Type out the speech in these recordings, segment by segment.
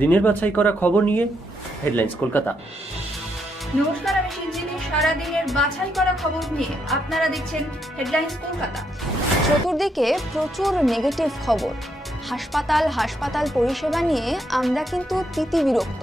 দিনের বাছাই করা খবর নিয়ে হেডলাইন্স কলকাতা। নমস্কার আমি সিঞ্জিনি সারাদিনের বাছাই করা খবর নিয়ে আপনারা দেখছেন হেডলাইন্স কলকাতা। চতুর্দিকে প্রচুর নেগেটিভ খবর। হাসপাতাল হাসপাতাল পরিষেবা নিয়ে আমরা কিন্তু তিতি বিরক্ত।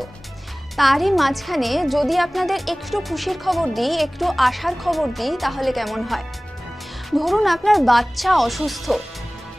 তারই মাঝখানে যদি আপনাদের একটু খুশির খবর দিই একটু আশার খবর দিই তাহলে কেমন হয়? ধরুন আপনার বাচ্চা অসুস্থ।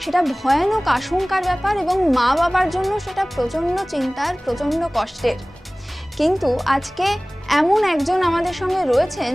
সেটা ভয়ানক আশঙ্কার ব্যাপার এবং মা বাবার জন্য সেটা প্রচণ্ড চিন্তার, প্রচণ্ড কষ্টের। কিন্তু আজকে এমন একজন আমাদের সঙ্গে রয়েছেন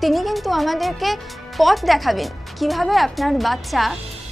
তিনি কিন্তু আমাদেরকে পথ দেখাবেন। কীভাবে আপনার বাচ্চা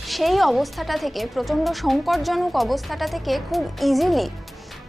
সেই অবস্থাটা থেকে, প্রচণ্ড সংকটজনক অবস্থাটা থেকে খুব ইজিলি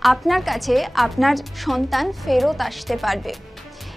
আপনার কাছে আপনার সন্তান ফেরত আসতে পারবে।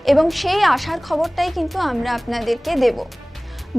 এবং সেই আশার খবরটাই কিন্তু আমরা আপনাদেরকে দেব।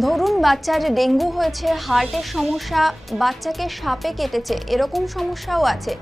ধরুন বাচ্চার ডেঙ্গু হয়েছে, হার্টের সমস্যা, বাচ্চাকে সাপে কেটেছে, এরকম সমস্যাও আছে।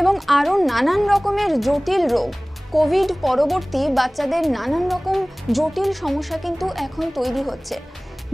এবং আরও নানান রকমের জটিল রোগ। কোভিড পরবর্তী বাচ্চাদের নানান রকম জটিল সমস্যা কিন্তু এখন তৈরি হচ্ছে।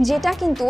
যেটা কিন্তু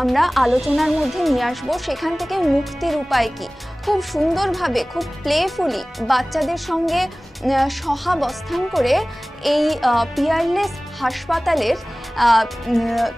আমরা আলোচনার মধ্যে নিয়ে আসব, সেখান থেকে মুক্তির উপায় কি? খুব সুন্দরভাবে, খুব প্লেফুলি বাচ্চাদের সঙ্গে সহাবস্থান করে এই পিয়ারলেস হাসপাতালের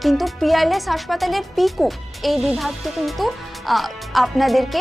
কিন্তু পিয়ারলেস হাসপাতালের পিকু এই বিভাগটি কিন্তু আপনাদেরকে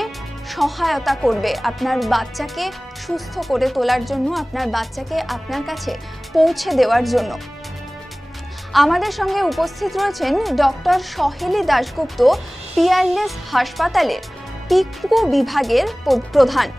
সহায়তা করবে। আপনার বাচ্চাকে সুস্থ করে তোলার জন্য, আপনার বাচ্চাকে আপনার কাছে পৌঁছে দেওয়ার জন্য। আমাদের সঙ্গে উপস্থিত রয়েছেন ডক্টর সহেলি দাশগুপ্ত পিয়ারলেস হাসপাতালের পিকু বিভাগের প্রধান।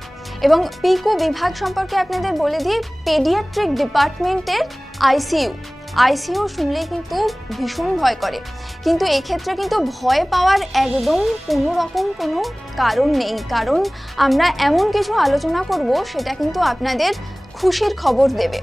এবং পিকু বিভাগ সম্পর্কে আপনাদের বলে দিই পেডিয়াট্রিক ডিপার্টমেন্টের আইসিইউ আইসিইউ শুনলে কিন্তু ভীষণ ভয় করে। কিন্তু এক্ষেত্রে কিন্তু ভয় পাওয়ার একদম কোনো রকম কোনো কারণ নেই। কারণ আমরা এমন কিছু আলোচনা করব, সেটা কিন্তু আপনাদের খুশির খবর দেবে।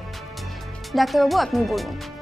ডাক্তারবাবু, আপনি বলুন।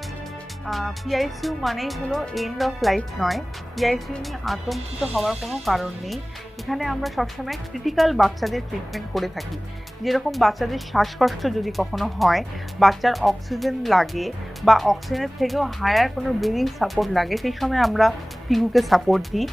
পিআইসিউ মানেই হলো এন্ড অফ লাইফ নয়। পিআইসিউ নিয়ে আতঙ্কিত হওয়ার কোনো কারণ নেই। এখানে আমরা সবসময় ক্রিটিক্যাল বাচ্চাদের ট্রিটমেন্ট করে থাকি। যেরকম বাচ্চাদের শ্বাসকষ্ট যদি কখনো হয়, বাচ্চার অক্সিজেন লাগে বা অক্সিজেনের থেকেও হায়ার কোনো ব্রিদিং সাপোর্ট লাগে, সেই সময় আমরা পিগুকে সাপোর্ট দিই।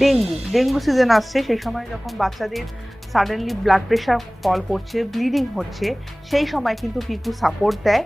ডেঙ্গু ডেঙ্গু সিজন আসছে, সেই সময় যখন বাচ্চাদের সাডেনলি ব্লাড প্রেশার ফল করছে ব্লিডিং হচ্ছে, সেই সময় কিন্তু পিকু সাপোর্ট দেয়।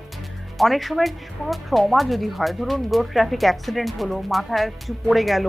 অনেক সময় কোনো ট্রমা যদি হয়, ধরুন রোড ট্রাফিক অ্যাক্সিডেন্ট হলো, মাথায় কিছু পড়ে গেল,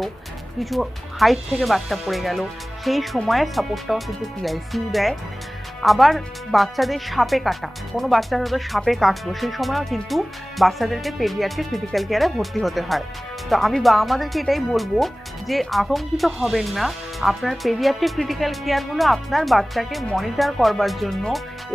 কিছু হাইট থেকে বাচ্চা পড়ে গেল, সেই সময়ের সাপোর্টটাও কিন্তু পিআইসিউ দেয়। আবার বাচ্চাদের সাপে কাটা, কোনো বাচ্চার হয়তো সাপে কাটলো, সেই সময়ও কিন্তু বাচ্চাদেরকে পেডিয়াট্রিক ক্রিটিক্যাল কেয়ারে ভর্তি হতে হয়। তো আমি বা আমাদেরকে এটাই বলব যে, আতঙ্কিত হবেন না। আপনার পেডিয়াট্রিক ক্রিটিক্যাল কেয়ারগুলো আপনার বাচ্চাকে মনিটর করবার জন্য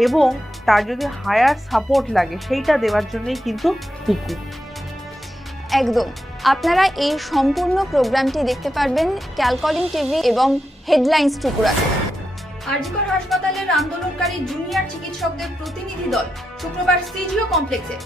এবং তার যদি হায়ার সাপোর্ট লাগে সেইটা দেওয়ার জন্যই কিন্তু পিকু একদম। আপনারা এই সম্পূর্ণ প্রোগ্রামটি দেখতে পারবেন ক্যালকলিং টিভি এবং হেডলাইন্স ত্রিপুরাতে আরজিকর হাসপাতালের আন্দোলনকারী জুনিয়র চিকিৎসকদের প্রতিনিধি দল শুক্রবার সিজিও কমপ্লেক্সে।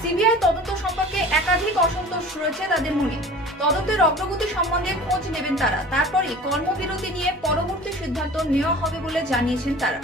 সিবিআই তদন্ত সম্পর্কে একাধিক অসন্তোষ রয়েছে তাদের মনে। তদন্তের অগ্রগতি সম্বন্ধে খোঁজ নেবেন তারা। তারপরে কর্মবিরতি নিয়ে পরবর্তী সিদ্ধান্ত নেওয়া হবে বলে জানিয়েছেন তারা।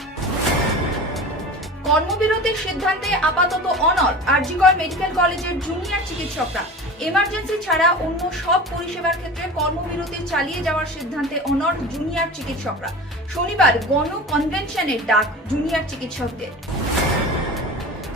কর্মবিরতির সিদ্ধান্তে আপাতত অনর আরজিকর মেডিকেল কলেজের জুনিয়র চিকিৎসকরা। এমার্জেন্সি ছাড়া অন্য সব পরিষেবার ক্ষেত্রে কর্মবিরতি চালিয়ে যাওয়ার সিদ্ধান্তে অনর জুনিয়র চিকিৎসকরা। শনিবার গণ কনভেনশনের ডাক জুনিয়র চিকিৎসকদের।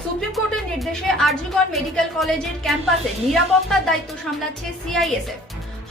সুপ্রিম কোর্টের নির্দেশে আরজিকর মেডিকেল কলেজের ক্যাম্পাসে নিরাপত্তার দায়িত্ব সামলাচ্ছে সিআইএসএফ।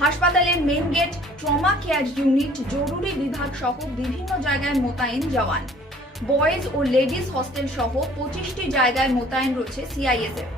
হাসপাতালের main gate, trauma care unit, জরুরি বিভাগ সহ বিভিন্ন জায়গায় মোতায়েন জওয়ান। বয়েজ ও লেডিস হস্টেল সহ পঁচিশটি জায়গায় মোতায়েন রয়েছে সিআইএসএফ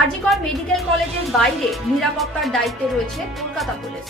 আরজিকর মেডিকেল কলেজের বাইরে নিরাপত্তার দায়িত্বে রয়েছে কলকাতা পুলিশ।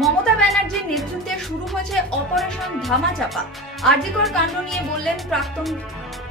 মমতা ব্যানার্জির নেতৃত্বে শুরু হয়েছে অপারেশন ধামাচাপা। আরজিকর কাণ্ড নিয়ে বললেন প্রাক্তন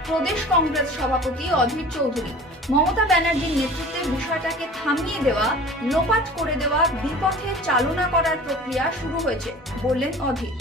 প্রদেশ কংগ্রেস সভাপতি অধীর চৌধুরী। মমতা ব্যানার্জির নেতৃত্বে বিষয়টাকে থামিয়ে দেওয়া, লোপাট করে দেওয়া, বিপথে চালনা করার প্রক্রিয়া শুরু হয়েছে, বললেন অধীর।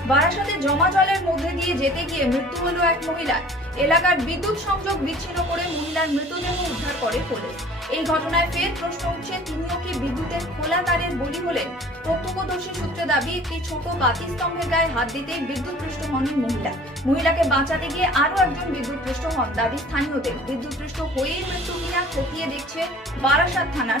বারাসাতে জমা জলের মধ্যে দিয়ে যেতে গিয়ে মৃত্যু হলো এক মহিলার। এলাকার বিদ্যুৎ সংযোগ বিচ্ছিন্ন করে মহিলার মৃতদেহ উদ্ধার করে পুলিশ। এই ঘটনায় ফের প্রশ্ন উঠছে, তিনিও কি বিদ্যুতের খোলা তারের বলি হলেন? প্রত্যক্ষদর্শী সূত্রে দাবি, একটি ছোট বাতিস্তম্ভের গায়ে হাত দিতেই বিদ্যুৎপৃষ্ট হন মহিলা। মহিলাকে বাঁচাতে গিয়ে আরও একজন বিদ্যুৎপৃষ্ট হন। দাবি স্থানীয়দের। বিদ্যুৎপৃষ্ট হয়েই মৃত্যু কিনা খতিয়ে দেখছে বারাসাত থানার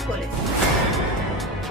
পুলিশ।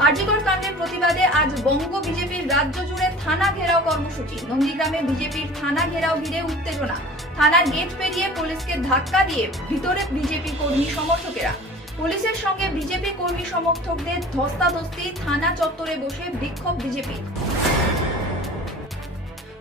আরজিকর কাণ্ডের প্রতিবাদে আজ বঙ্গ বিজেপির রাজ্য থানা ঘেরাও কর্মসূচি। নন্দীগ্রামে বিজেপির থানা ঘেরাও ঘিরে উত্তেজনা। থানার গেট পেরিয়ে পুলিশকে ধাক্কা দিয়ে ভিতরে বিজেপি কর্মী সমর্থকেরা। পুলিশের সঙ্গে বিজেপি কর্মী সমর্থকদের ধস্তাধস্তি, থানা চত্বরে বসে বিক্ষোভ বিজেপি।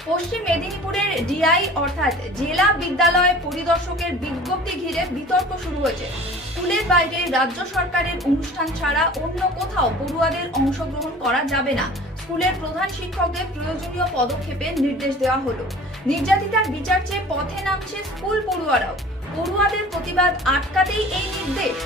পশ্চিম মেদিনীপুরের ডিআই অর্থাৎ জেলা বিদ্যালয় পরিদর্শকের বিজ্ঞপ্তি ঘিরে বিতর্ক শুরু হয়েছে। স্কুলের বাইরে রাজ্য সরকারের অনুষ্ঠান ছাড়া অন্য কোথাও পড়ুয়াদের অংশগ্রহণ করা যাবে না। স্কুলের প্রধান শিক্ষকদের প্রয়োজনীয় পদক্ষেপের নির্দেশ দেওয়া হলো। নির্যাতিতার বিচার চেয়ে পথে নামছে স্কুল পড়ুয়ারাও। পড়ুয়াদের প্রতিবাদ আটকাতেই এই নির্দেশ,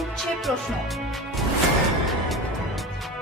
উঠছে প্রশ্ন।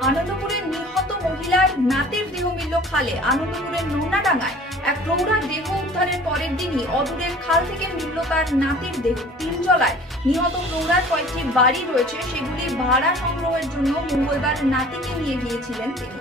আনন্দপুরের নিহত মহিলার নাতের দেহ মিলল খালে। আনন্দপুরের নোনাডাঙ্গায় এক প্রৌঢ়ার দেহ উদ্ধারের পরের দিনই অদূরের খাল থেকে মিলল তার নাতির দেহ। তিনজলায় নিহত প্রৌঢ়ার কয়েকটি বাড়ি রয়েছে, সেগুলি ভাড়া সংগ্রহের জন্য মঙ্গলবার নাতিকে নিয়ে গিয়েছিলেন তিনি।